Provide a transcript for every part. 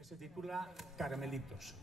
que se titula Carmelitos.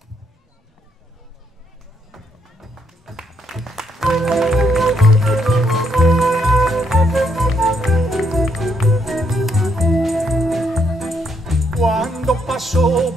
Cuando pasó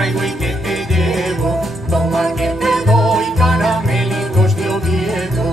traigo y que te llevo, toma que te doy caramelitos de Oviedo.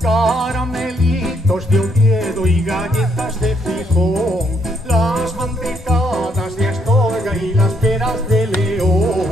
Caramelitos de Oviedo y galletas de Fijón, las mantecadas de Astorga y las peras de León.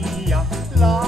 Maria, la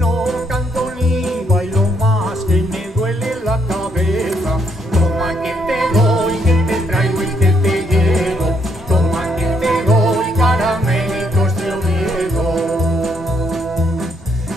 no canto ni bailo más, que me duele la cabeza. Toma que te doy, que te traigo y que te llevo, toma que te doy caramelitos de Oviedo.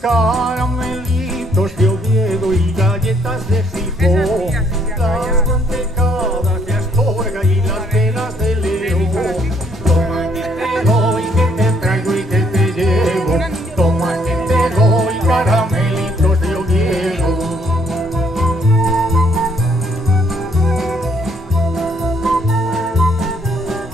Caramelitos de Oviedo y galletas de